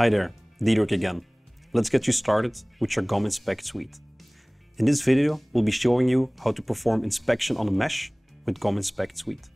Hi there, Diederik again. Let's get you started with your GOM Inspect suite. In this video, we'll be showing you how to perform inspection on a mesh with GOM Inspect suite.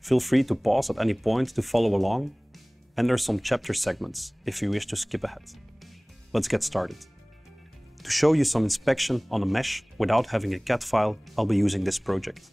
Feel free to pause at any point to follow along, and there are some chapter segments if you wish to skip ahead. Let's get started. To show you some inspection on a mesh without having a CAD file, I'll be using this project.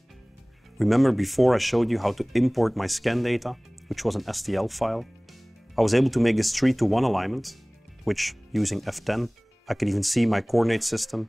Remember before I showed you how to import my scan data, which was an STL file, I was able to make this 3-2-1 alignment, which using F10, I can even see my coordinate system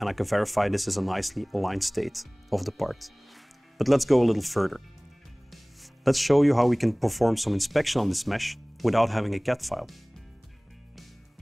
and I can verify this is a nicely aligned state of the part. But let's go a little further. Let's show you how we can perform some inspection on this mesh without having a CAD file.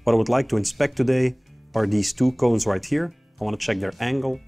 What I would like to inspect today are these two cones right here. I want to check their angle.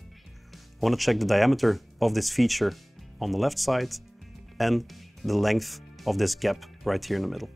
I want to check the diameter of this feature on the left side and the length of this gap right here in the middle.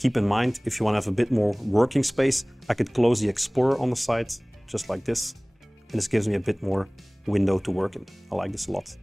Keep in mind, if you want to have a bit more working space, I could close the Explorer on the side, just like this. And this gives me a bit more window to work in. I like this a lot.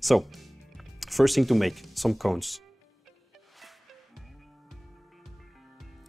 So, first thing to make, some cones.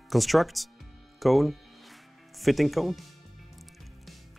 Construct, cone, fitting cone.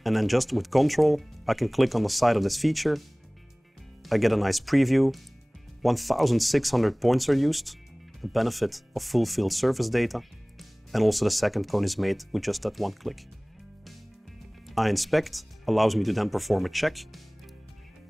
And then just with control, I can click on the side of this feature. I get a nice preview. 1600 points are used benefit of full field surface data, and also the second cone is made with just that one click. I inspect allows me to then perform a check,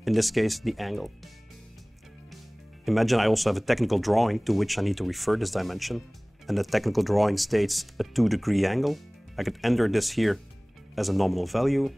in this case the angle. Imagine I also have a technical drawing to which I need to refer this dimension, and the technical drawing states a 2 degree angle. I could enter this here as a nominal value,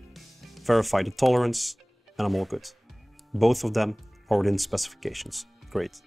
verify the tolerance, and I'm all good. Both of them are within specifications. Great.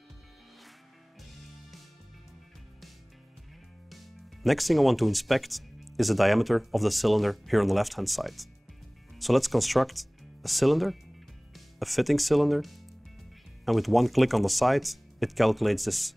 Next thing I want to inspect is the diameter of the cylinder here on the left-hand side. So let's construct a cylinder, a fitting cylinder, and with one click on the side, it calculates this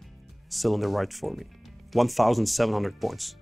cylinder right for me. 1,700 points.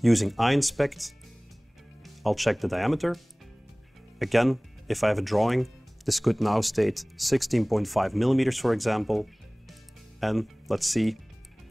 Using iInspect, I'll check the diameter. Again, if I have a drawing, this could now state 16.5 millimeters, for example. And let's see,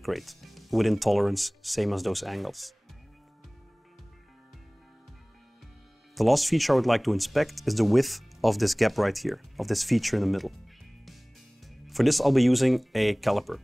great within tolerance, same as those angles. The last feature I would like to inspect is the width of this gap right here, of this feature in the middle. For this I'll be using a caliper.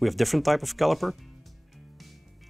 We have different type of caliper.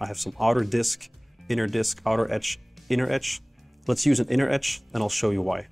I have some outer disc, inner disc, outer edge, inner edge. Let's use an inner edge and I'll show you why.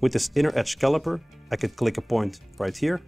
With this inner edge caliper, I could click a point right here,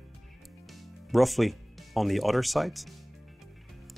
roughly on the other side,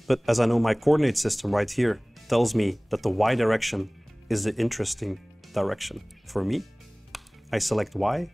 but as I know my coordinate system right here tells me that the y direction is the interesting direction for me, I select y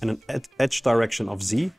and an ed edge direction of z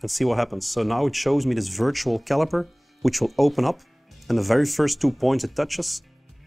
and see what happens. So now it shows me this virtual caliper which will open up and the very first two points it touches,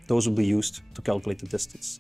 those will be used to calculate the distance.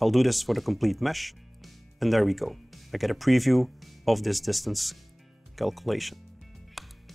I'll do this for the complete mesh and there we go. I get a preview of this distance calculation.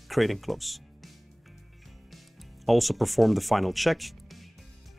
Creating close also perform the final check,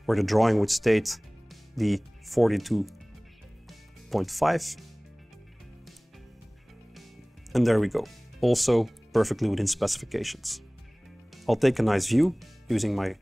where the drawing would state the 42.5. And there we go, also perfectly within specifications. I'll take a nice view using my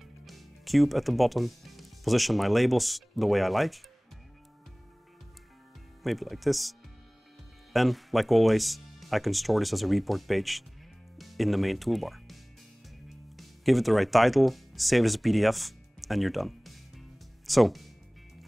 cube at the bottom, position my labels the way I like, maybe like this. And like always, I can store this as a report page in the main toolbar give it the right title, save it as a PDF, and you're done. So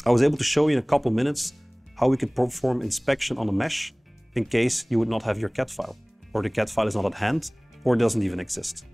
I was able to show you in a couple minutes how we could perform inspection on a mesh in case you would not have your CAD file, or the CAD file is not at hand, or doesn't even exist.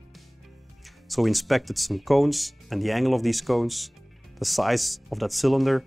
So we inspected some cones and the angle of these cones, the size of that cylinder,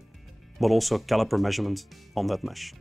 but also a caliper measurement on that mesh.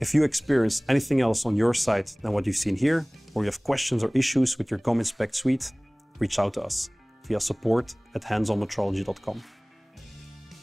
If you experience anything else on your side than what you've seen here, or you have questions or issues with your GOM Inspect suite, reach out to us via support at handsonmetrology.com.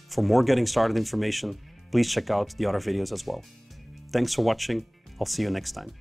For more getting started information, please check out the other videos as well. Thanks for watching. I'll see you next time.